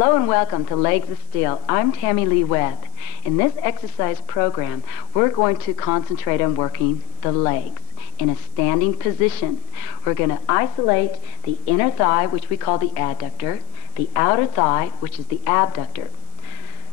Hello and welcome to Legs of Steel. I'm Tamilee Webb. In this exercise program, we're going to concentrate on working the legs in a standing position. We're going to isolate the inner thigh, which we call the adductor, the outer thigh, which is the abductor.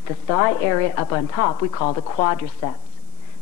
The thigh area up on top we call the quadriceps.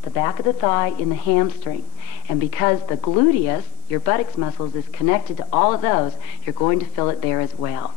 The back of the thigh in the hamstring. And because the gluteus, your buttocks muscles, is connected to all of those, you're going to feel it there as well.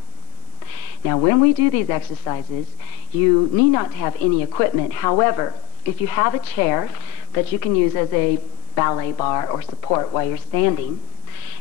Now, when we do these exercises, you need not to have any equipment. However, if you have a chair that you can use as a ballet bar or support while you're standing,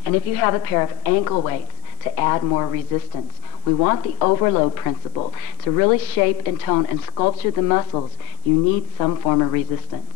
and if you have a pair of ankle weights to add more resistance, we want the overload principle to really shape and tone and sculpture the muscles. You need some form of resistance.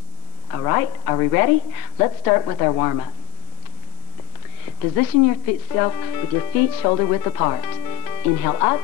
All right, are we ready? Let's start with our warm-up. Position yourself with your feet shoulder width apart. Inhale up.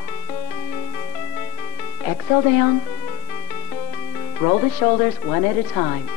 Exhale down. Roll the shoulders one at a time.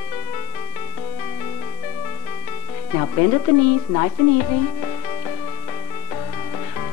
Now bend at the knees, nice and easy.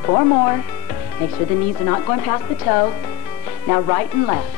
Four more. Make sure the knees are not going past the toe. Now right and left.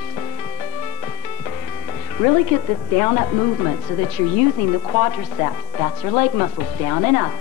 Really get this down-up movement so that you're using the quadriceps. That's your leg muscles, down and up.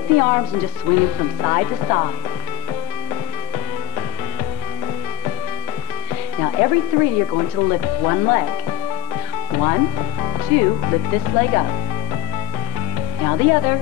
Take the arms and just swing them from side to side. Now every three you're going to lift one leg. One, two, lift this leg up. Now the other.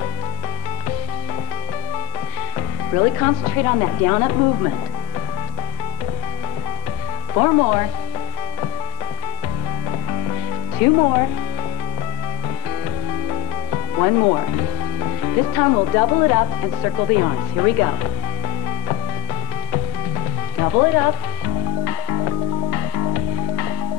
Really concentrate on that down-up movement. Four more. Two more. One more. This time we'll double it up and circle the arms. Here we go. Double it up.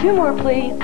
Two more, please.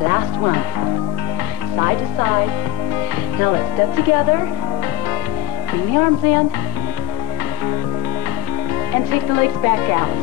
Last one. Side to side. Now let's step together. Bring the arms in and take the legs back out.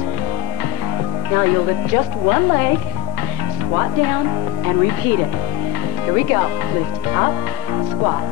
Now you'll lift just one leg, squat down, and repeat it. Here we go. Lift up, squat.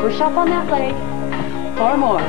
Push up on that leg. Four more.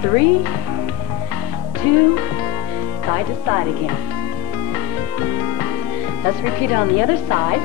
Three, two, side to side again. Let's repeat it on the other side.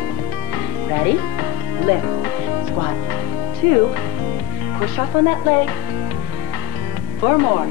Ready? Lift, squat, two, Push off on that leg. Four more.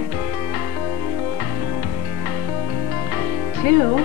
Two.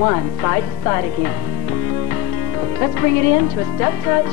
One. Side to side again. Let's bring it in to a step touch.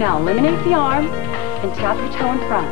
Now eliminate the arms and tap your toe in front.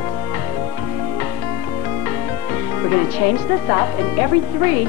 We're going to change this up and every three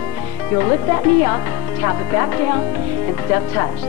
you'll lift that knee up, tap it back down, and step touch.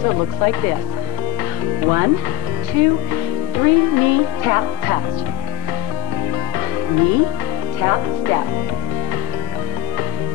So it looks like this. One, two, three, knee, tap, touch. Knee, tap, step.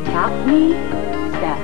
Tap, knee, step.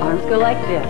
Arms go like this.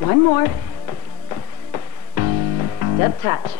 One more. Step touch.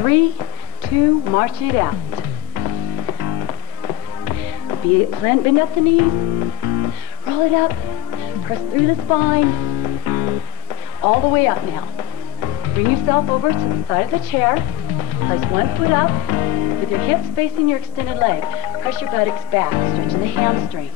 Three, two, march it out. Be, bend at the knees. Roll it up. Press through the spine. All the way up now. Bring yourself over to the side of the chair. Place one foot up with your hips facing your extended leg. Press your buttocks back, stretching the hamstring.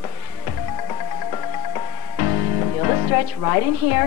Feel the stretch right in here.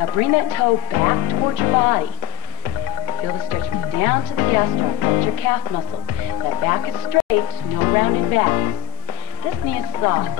Now bring that toe back towards your body. Feel the stretch down to the gastroc. That's your calf muscle. That back is straight, no rounded backs. This knee is soft.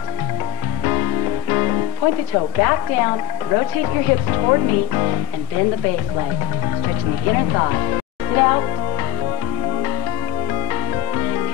Point the toe back down, rotate your hips toward me, and bend the base leg, stretching the inner thigh. Sit out.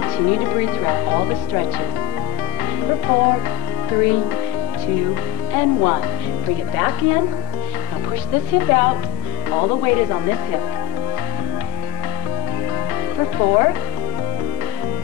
Continue to breathe throughout all the stretches. For four, three, two, and one. Bring it back in. Now push this hip out. All the weight is on this hip. For four,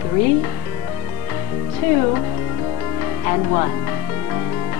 three, two, and one.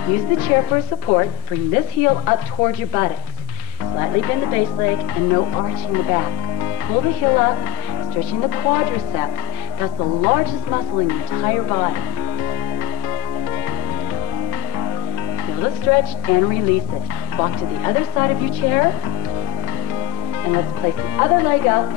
Use the chair for support. Bring this heel up towards your buttocks. Slightly bend the base leg and no arching the back. Pull the heel up, stretching the quadriceps. That's the largest muscle in your entire body. Feel the stretch and release it. Walk to the other side of your chair. And let's place the other leg up.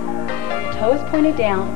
Toes pointed down.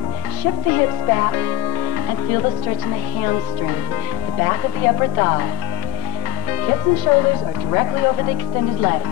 Shift the hips back and feel the stretch in the hamstring, the back of the upper thigh. Hips and shoulders are directly over the extended leg.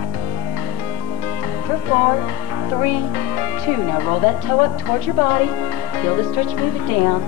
For four, three, two. Now roll that toe up towards your body. Feel the stretch, move it down.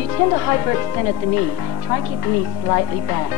You tend to hyperextend at the knee. Try and keep the knee slightly bent.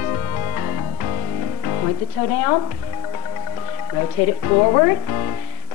Point the toe down. Rotate it forward.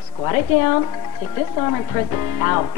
Squat it down. Take this arm and press it out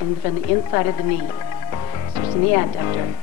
in from the inside of the knee. Stretching the adductor.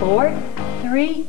Four, three,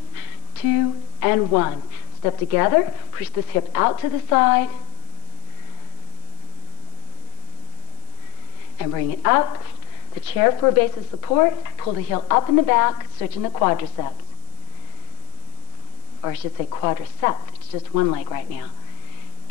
two, and one. Step together. Push this hip out to the side. And bring it up. The chair for a base of support. Pull the heel up in the back, stretching the quadriceps. Or I should say quadricep. It's just one leg right now.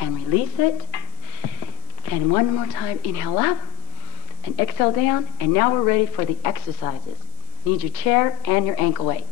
And release it. And one more time, inhale up and exhale down. And now we're ready for the exercises. Need your chair and your ankle weights.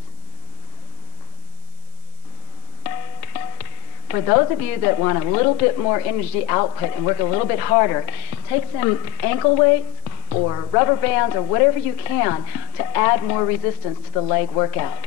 For those of you that want a little bit more energy output and work a little bit harder, take some ankle weights or rubber bands or whatever you can to add more resistance to the leg workout.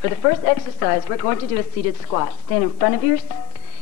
For the first exercise, we're going to do a seated squat. Stand in front of your,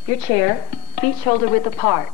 your chair, feet shoulder width apart.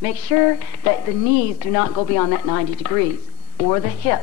Make sure that the knees do not go beyond that 90 degrees or the hip.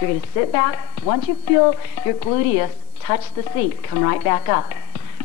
You're going to sit back. Once you feel your gluteus touch the seat, come right back up.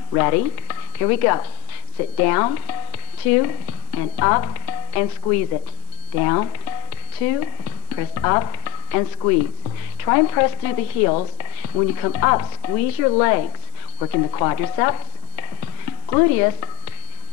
Ready? Here we go. Sit down, two, and up, and squeeze it. Down, two, press up, and squeeze. Try and press through the heels. When you come up, squeeze your legs, working the quadriceps, gluteus,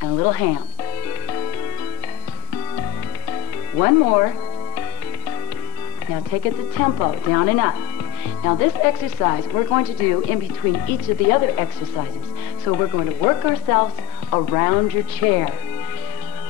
and a little ham. One more. Now take it to tempo, down and up. Now this exercise we're going to do in between each of the other exercises. So we're going to work ourselves around your chair.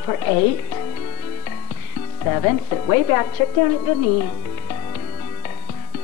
For eight, seven, sit way back, check down at the knees.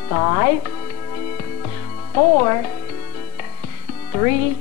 Five, four, three,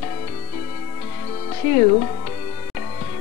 two,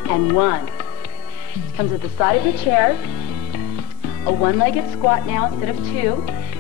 and one. Comes at the side of your chair. A one-legged squat now instead of two.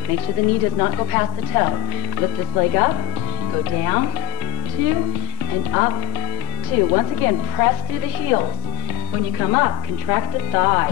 Make sure the knee does not go past the toe. Lift this leg up, go down, two, and up, two. Once again, press through the heels. When you come up, contract the thigh.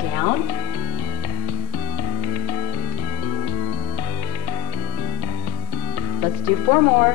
Down. Let's do four more.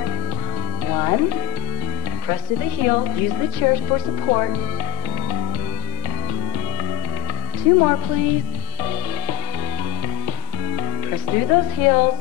One. Press through the heel. Use the chairs for support. Two more, please. Press through those heels.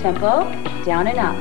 Tempo, down and up.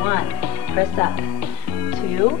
One, press up. Two,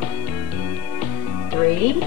three,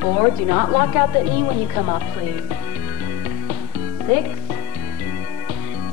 four. Do not lock out the knee when you come up, please. Six,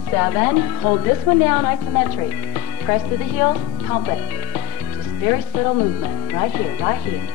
seven. Hold this one down, isometric. Press through the heels, pump it. Just very subtle movement. Right here, right here.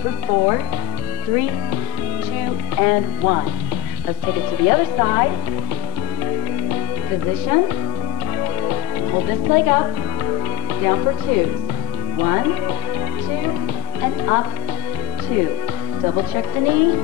For four, three, two, and one. Let's take it to the other side. Position. Hold this leg up. Down for twos. One, two, and up, two. Double check the knee.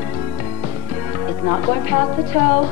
It's not going past the toe.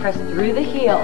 Press through the heel.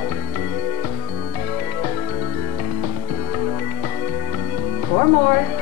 Four more.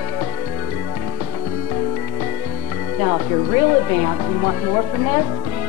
Now, if you're real advanced and want more from this,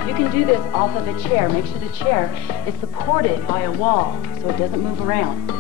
you can do this off of a chair. Make sure the chair is supported by a wall so it doesn't move around.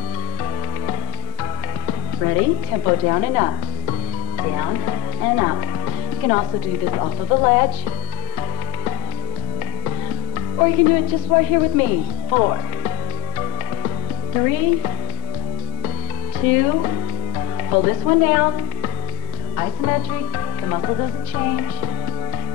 Ready? Tempo down and up. Down and up. You can also do this off of a ledge. Or you can do it just right here with me. Four, three, two, pull this one down, isometric, the muscle doesn't change.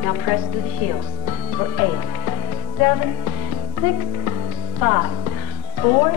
Now press through the heels for eight, seven, six, five, four,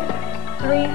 three,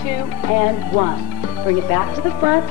two, and one. Bring it back to the front.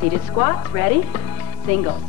Seated squats, ready? Singles.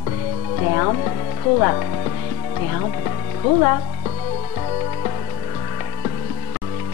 Down, pull up. Down, pull up.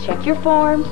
Check your form.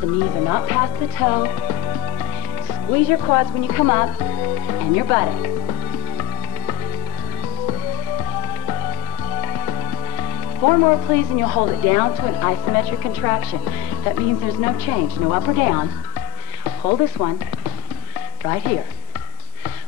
The knees are not past the toe. Squeeze your quads when you come up and your buttocks. Four more, please, and you'll hold it down to an isometric contraction. That means there's no change, no up or down. Hold this one right here.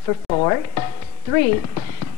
For four, three,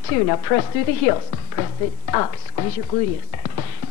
two. Now press through the heels. Press it up. Squeeze your gluteus.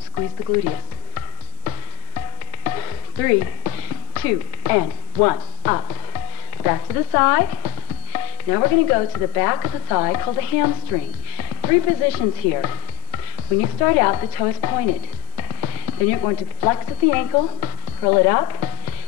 Squeeze the gluteus. Three, two, and one. Up. Back to the side. Now we're going to go to the back of the thigh called the hamstring. Three positions here. When you start out, the toe is pointed. Then you're going to flex at the ankle, curl it up.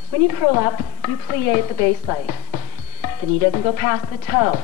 When you curl up, you plie at the base leg. The knee doesn't go past the toe.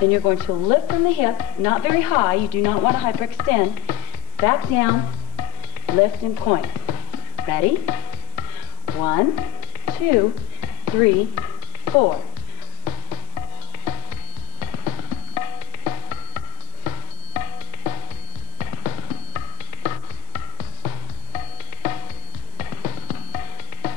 Then you're going to lift from the hip, not very high. You do not want to hyperextend. Back down, lift and point. Ready? One, two, three, four.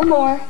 Four more.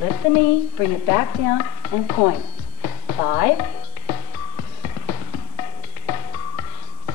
Lift the knee, bring it back down, and point. Five,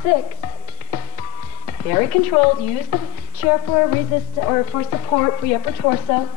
six. Very controlled. Use the chair for resist or for support for your upper torso.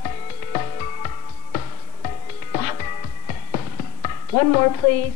One more, please.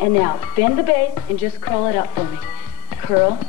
And now bend the base and just curl it up for me. Curl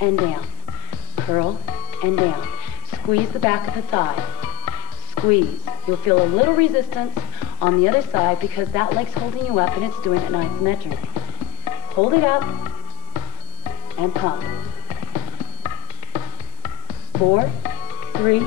and down. Curl and down. Squeeze the back of the thigh. Squeeze. You'll feel a little resistance on the other side because that leg's holding you up and it's doing it isometric. Hold it up and pump. Four, three,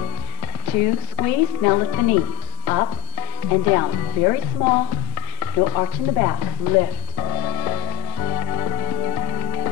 two, squeeze. Now lift the knee. Up and down. Very small. No arch in the back. Lift.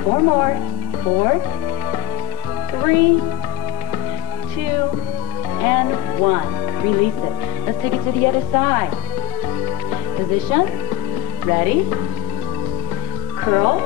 Four more. Four, three, and one. Release it. Let's take it to the other side. Position. Ready. Curl,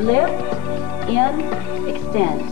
lift, in, extend.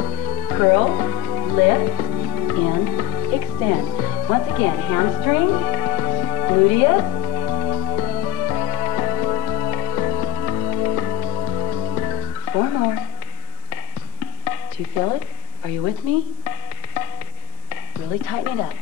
Curl, lift, in, extend. Once again, hamstring, gluteus, four more. Do you feel it? Are you with me? Really tighten it up.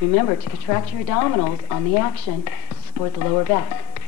Remember to contract your abdominals on the action to support the lower back.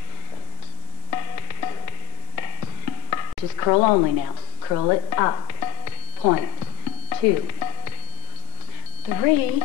Just curl only now. Curl it up. Point. Two. Three.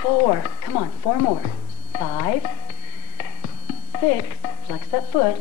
Four. Come on, four more. Five. Six. Flex that foot.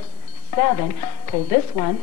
Seven. Hold this one.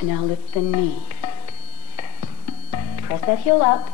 And now lift the knee. Press that heel up.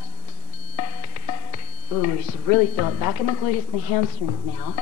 Ooh, you should really feel it back in the gluteus and the hamstrings now.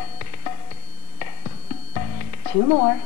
Two more.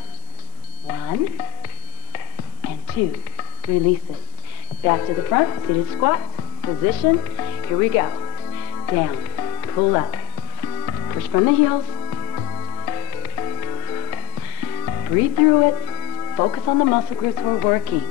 One and two. Release it. Back to the front, seated squats. Position. Here we go. Down. Pull up. Push from the heels. Breathe through it. Focus on the muscle groups we're working.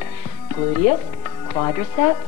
Gluteus, quadriceps,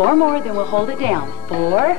Four more, then we'll hold it down. Four,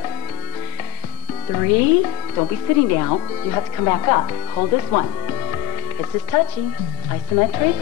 three, don't be sitting down. You have to come back up. Hold this one. It's just touching, isometric.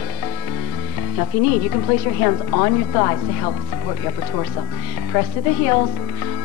Now if you need, you can place your hands on your thighs to help support your upper torso. Press to the heels,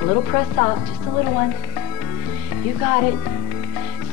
a little press up, just a little one. You got it.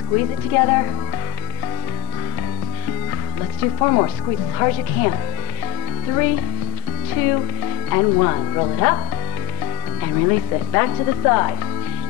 Squeeze it together. Let's do four more. Squeeze as hard as you can. Three, two, and one. Roll it up and release it. Back to the side.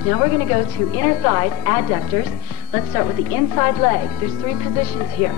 Now we're going to go to inner thighs, adductors. Let's start with the inside leg. There's three positions here.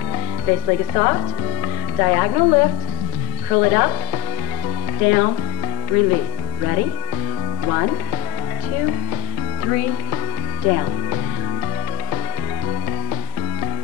Base leg is soft, diagonal lift, curl it up, down, release. Ready? One, two, three, down.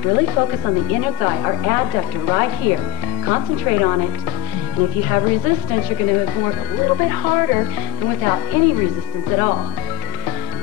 Really focus on the inner thigh, our adductor right here. Concentrate on it. And if you have resistance, you're going to work a little bit harder than without any resistance at all.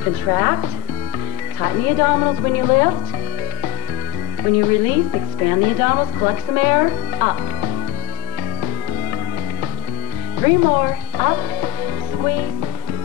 Contract. Tighten the abdominals when you lift. When you release, expand the abdominals, collect some air, up. Three more, up, squeeze,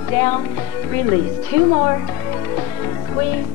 down, release. Two more, squeeze.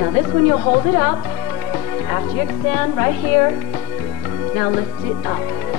Now this one you'll hold it up after you extend right here. Now lift it up.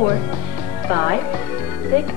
Four, five, six,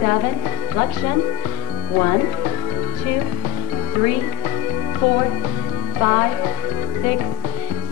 seven, flexion. One, two, three, four, five, six,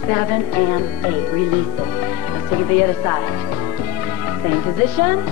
seven, and eight. Release it. Let's take it the other side. Same position.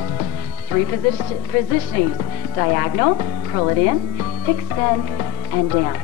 Three position positionings. Diagonal, curl it in, extend, and down.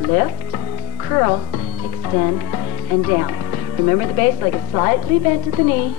Lift, curl, extend, and down. Remember the base leg is slightly bent at the knee.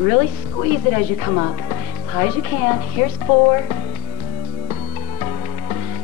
Really squeeze it as you come up. As high as you can. Here's four.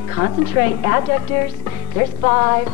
Concentrate. Abductors. There's five.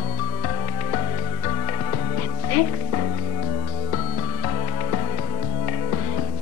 And six.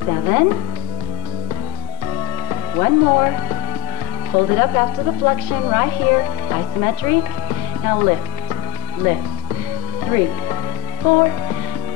Seven. One more. Hold it up after the flexion right here. Isometric. Now lift lift. Three, four,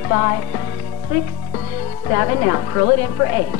five, six, seven. Now curl it in for eight.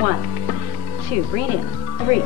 One, two, breathe in. Three,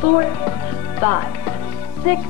four, five, six,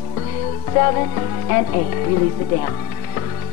seven, and eight. Release it down.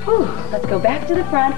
Whew. Let's go back to the front.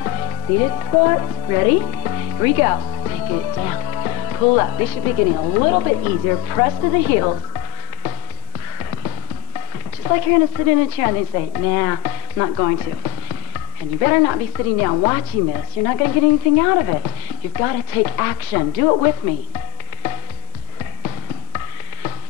Seated squats. Ready? Here we go. Take it down. Pull up. This should be getting a little bit easier. Press to the heels. Just like you're going to sit in a chair and they say, nah, not going to. And you better not be sitting down watching this. You're not going to get anything out of it. You've got to take action. Do it with me.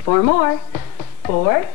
Four more. Four.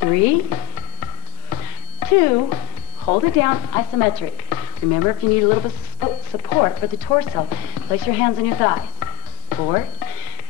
Three. Two. hold it down, isometric. Remember, if you need a little bit of support for the torso, place your hands on your thighs. Four,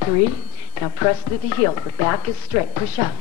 three, now press through the heels. The back is straight. Push up.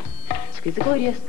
Squeeze the gluteus.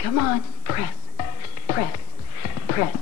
Come on, press, press, press.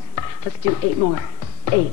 Let's do eight more. Eight,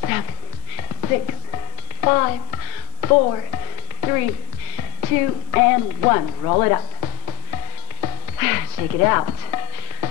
seven, six, five, four, three, two, and one. Roll it up. Shake it out.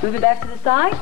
Move it back to the side.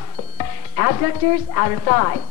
Abductors, outer thighs.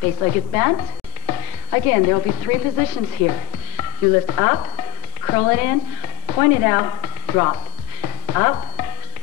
Base leg is bent. Again, there will be three positions here. You lift up, curl it in, point it out, drop. Up,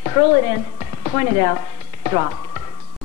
curl it in, point it out, drop.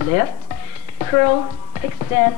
Lift, curl, extend,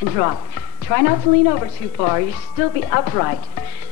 and drop. Try not to lean over too far. You should still be upright.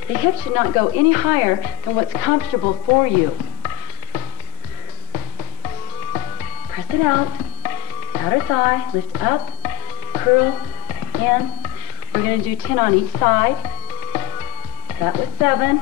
The hips should not go any higher than what's comfortable for you. Press it out. Outer thigh, lift up, curl, in. We're going to do 10 on each side. That was seven.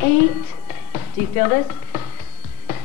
Eight. Do you feel this?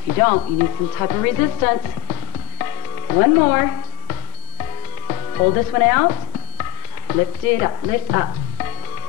If you don't, you need some type of resistance. One more. Hold this one out. Lift it up, lift up.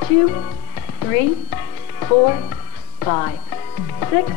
Two, three, four, five, six,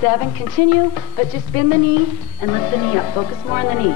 seven. Continue, but just bend the knee and lift the knee up. Focus more on the knee.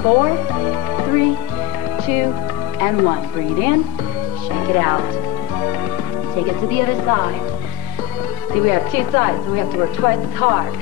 Four, three, two, and one. It in, shake it out. Take it to the other side. See, we have two sides, so we have to work twice as hard.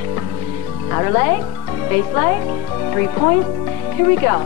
Outer leg, base leg, three points. Here we go.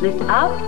Lift up,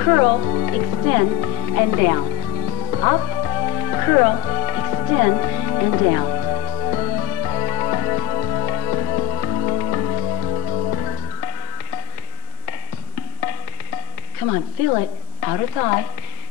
curl, extend, and down. Up, curl, extend, and down. Come on, feel it. Outer thigh.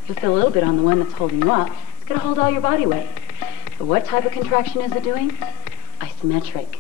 You'll feel a little bit on the one that's holding you up. It's going to hold all your body weight. What type of contraction is it doing? Isometric.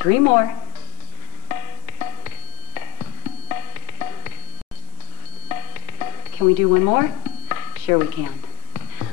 Three more. Can we do one more? Sure we can.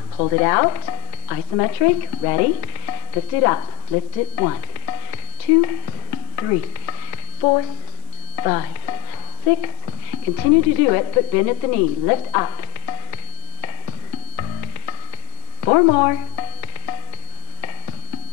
Hold it out. Isometric. Ready? Lift it up. Lift it. One, two, three, four, five, six. Continue to do it, but bend at the knee. Lift up. Four more.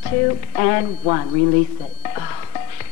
two, and one. Release it. Oh.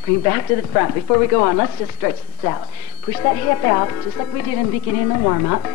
Bring back to the front. Before we go on, let's just stretch this out. Push that hip out, just like we did in the beginning of the warm-up.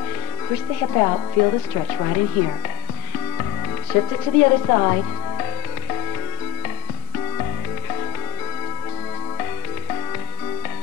Push the hip out, feel the stretch right in here. Shift it to the other side.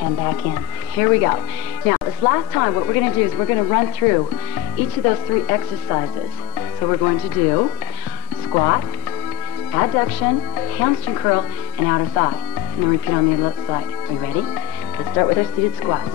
And back in. Here we go. Now, this last time, what we're going to do is we're going to run through each of those three exercises. So we're going to do squat, adduction, hamstring curl, and outer thigh. And then repeat on the other side. Are you ready? Let's start with our seated squats.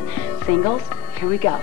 Singles, here we go.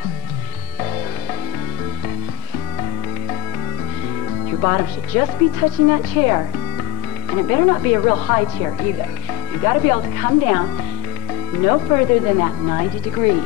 Your bottom should just be touching that chair. And it better not be a real high chair either. You've got to be able to come down no further than that 90 degrees.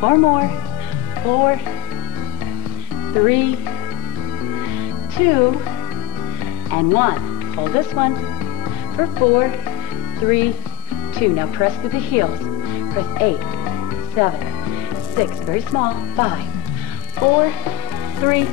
Four more. Four, three, two, and one. Hold this one for four, three, two. Now press through the heels. Press eight, seven, six. Very small. Five, four, three,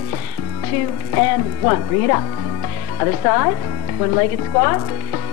two, and one. Bring it up. Other side. One-legged squat.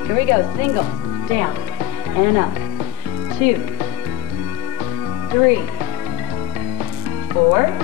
Here we go. Single. Down and up. Two, three, four,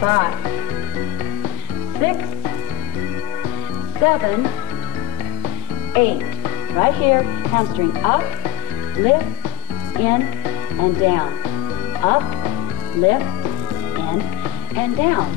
five, six, seven, eight. Right here, hamstring up, lift, in, and down. Up, lift, in, and down.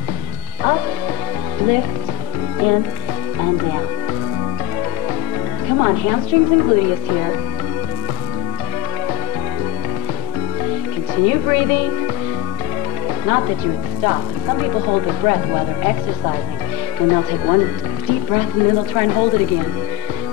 Up, lift, in, and down. Come on, hamstrings and gluteus here. Continue breathing. Not that you would stop, some people hold their breath while they're exercising. Then they'll take one deep breath and then they'll try and hold it again.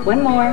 One more.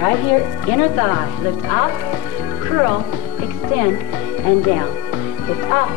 Right here, inner thigh. Lift up, curl, extend, and down. Lift up,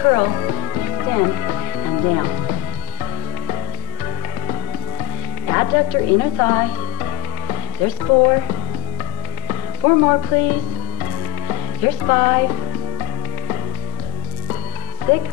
curl, extend, and down. Adductor, inner thigh. There's four. Four more, please. Here's five six,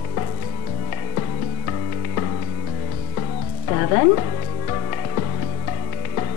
seven,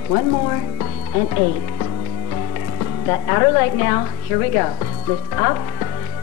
one more, and eight. That outer leg now, here we go. Lift up,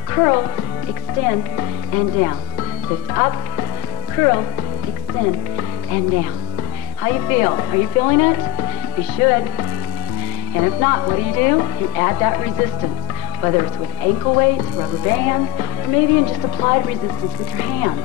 curl, extend, and down. Lift up, curl, extend, and down. How you feel? Are you feeling it? You should. And if not, what do you do? You add that resistance whether it's with ankle weights, rubber bands, or maybe in just applied resistance with your hands.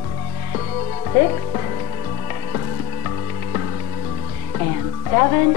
Six, and seven,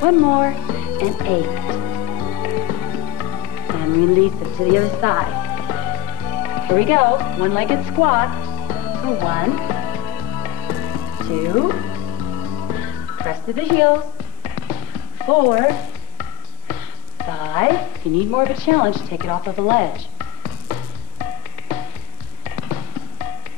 one more, and eight. And release it to the other side. Here we go, one-legged squat for one, two, press to the heels, four, five. If you need more of a challenge, take it off of the ledge.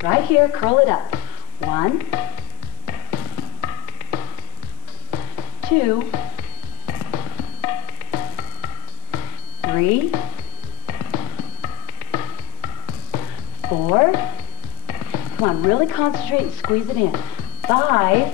Right here, curl it up. One, two, three, four. Come on, really concentrate and squeeze it in. Five,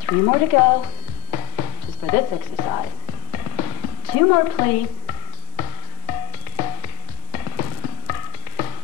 three more to go, this exercise. Two more, please.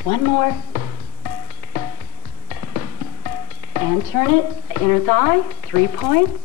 One more. And turn it, inner thigh, three points.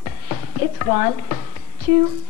It's one, two,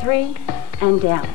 three, and down.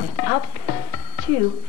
Lift up, two,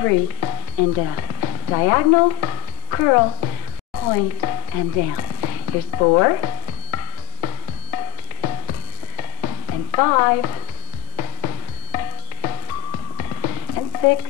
three, and down. Diagonal, curl, point, and down. Here's four, and six.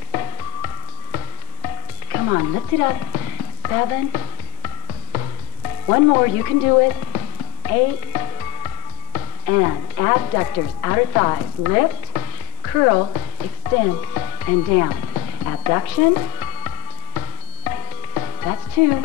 Come on, lift it up. Seven. One more, you can do it. Eight. And abductors, outer thighs. Lift, curl, extend, and down. Abduction. That's two.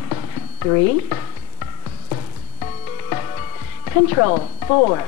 Three. Control. Four.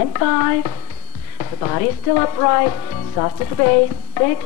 And five. The body is still upright, soft at the base. Six.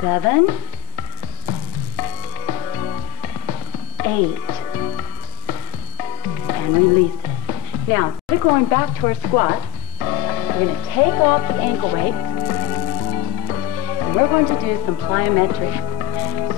seven, eight, and release it. Now, we're going back to our squat, we're going to take off the ankle weights, and we're going to do some plyometric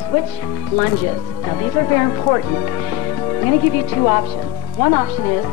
switch lunges. Now, these are very important. I'm going to give you two options. One option is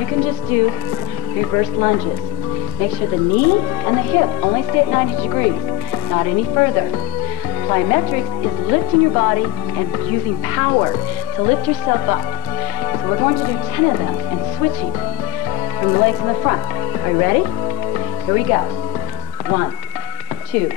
you can just do reverse lunges. Make sure the knee and the hip only stay at 90 degrees, not any further. Plyometrics is lifting your body and using power to lift yourself up. So we're going to do 10 of them and switching from the legs in the front. Are you ready? Here we go. One, two,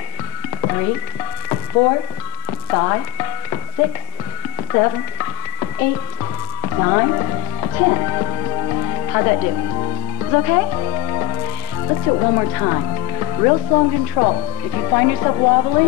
three, four, five, six, seven, eight, nine, ten. How'd that do? Is okay? Let's do it one more time. Real slow and control. If you find yourself wobbly,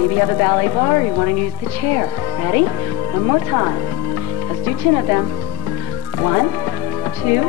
maybe you have a ballet bar or you want to use the chair. Ready? One more time. Let's do 10 of them. One, two,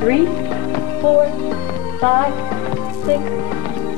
three, four, five, six,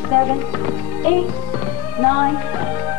seven, eight, nine,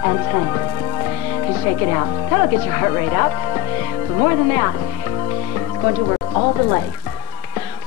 and 10. And shake it out. That'll get your heart rate up. But more than that, going to work all the legs.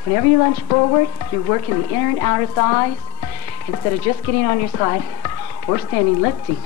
Whenever you lunge forward, you're working the inner and outer thighs instead of just getting on your side or standing lifting.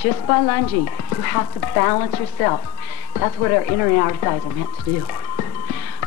Just by lunging, you have to balance yourself. That's what our inner and outer thighs are meant to do.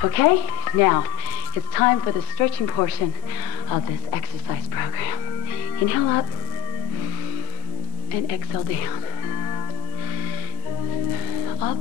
Okay? Now, it's time for the stretching portion of this exercise program. Inhale up and exhale down. Up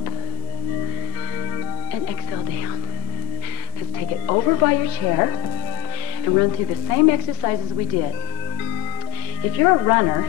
and exhale down. Let's take it over by your chair and run through the same exercises we did. If you're a runner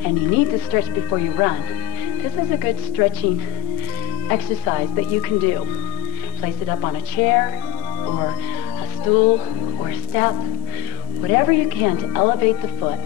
and you need to stretch before you run, this is a good stretching exercise that you can do. Place it up on a chair or a stool or a step, whatever you can to elevate the foot.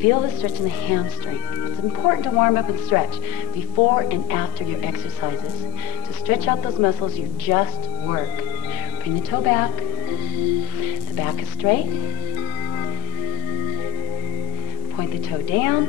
Feel the stretch in the hamstring. It's important to warm up and stretch before and after your exercises. To stretch out those muscles you just work. Bring the toe back. The back is straight. Point the toe down.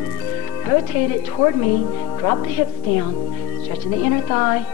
Rotate it toward me. Drop the hips down. Stretching the inner thigh.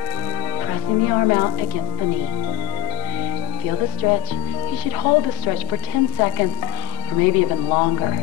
Pressing the arm out against the knee. Feel the stretch. You should hold the stretch for 10 seconds or maybe even longer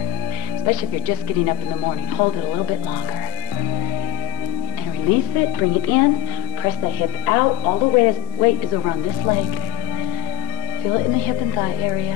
especially if you're just getting up in the morning. Hold it a little bit longer. And release it, bring it in, press the hip out. All the weight is, weight is over on this leg. Feel it in the hip and thigh area.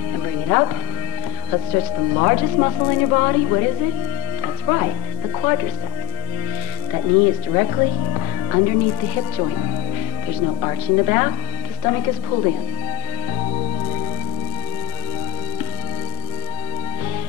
And bring it up. Let's stretch the largest muscle in your body. What is it? That's right, the quadricep. That knee is directly underneath the hip joint. There's no arch in the back. The stomach is pulled in.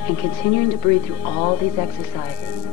And continuing to breathe through all these exercises,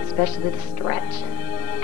especially the stretch,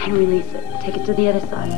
and release it. Take it to the other side.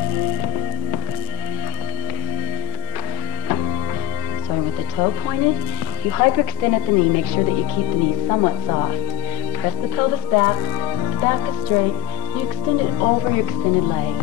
Starting with the toe pointed, if you hyperextend at the knee, make sure that you keep the knee somewhat soft. Press the pelvis back, the back is straight, you extend it over your extended leg.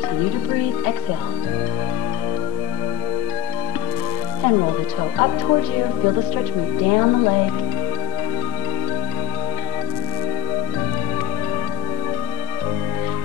Continue to breathe, exhale and roll the toe up towards you. Feel the stretch move down the leg.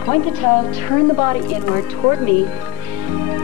Point the toe, turn the body inward toward me.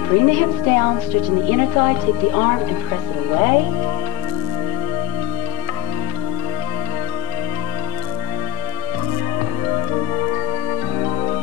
Bring the hips down, stretching the inner thigh. Take the arm and press it away.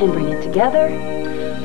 And bring it together.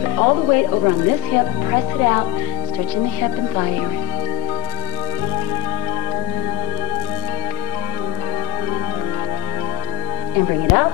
Put all the weight over on this hip. Press it out, stretching the hip and thigh area. And bring it up.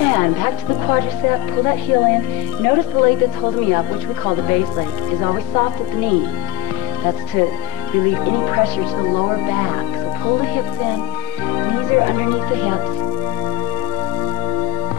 And back to the quadricep, pull that heel in. Notice the leg that's holding me up, which we call the base leg, is always soft at the knee. That's to relieve any pressure to the lower back. So pull the hips in, knees are underneath the hips.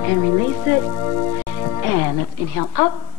And release it. And let's inhale up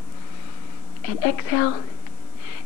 and exhale.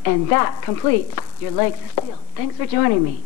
And that completes your legs still. Thanks for joining me.